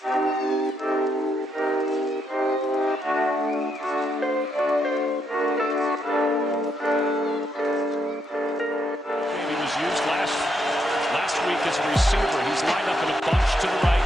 Used last last week as a receiver. He's lined up in a bunch to the right.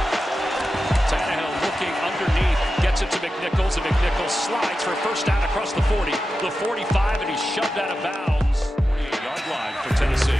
Tannehill looking underneath, gets it to McNichols, and McNichols slides for a first down across the 40, the 45, and he's shoved out of bounds. 48-yard line for Tennessee.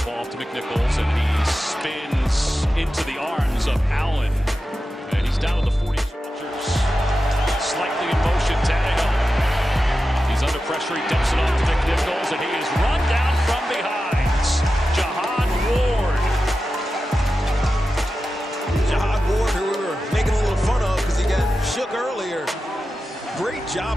The ball off to McNichols,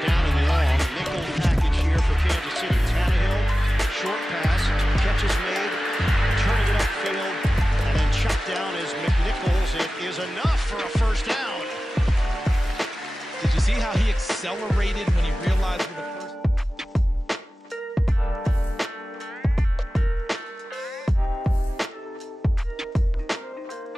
down in the line. Nickel package here for Kansas City Tannehill. Short pass, catches made. Turn it upfield. And then down is McNichols. It is enough for a first down. Did you see how he accelerated when he realized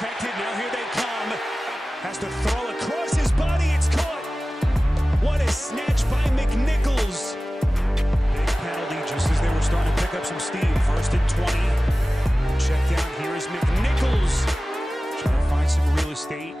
protected. Now here they come. Has to throw across his body. It's caught. What a snatch by McNichols. Big penalty just as they were starting to pick up some steam. First and 20. Check down. Here is McNichols. Trying to find some real estate.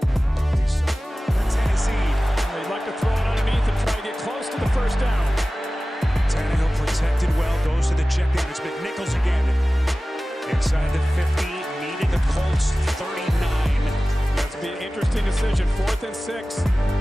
Decision. Fourth and six.